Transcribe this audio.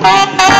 Música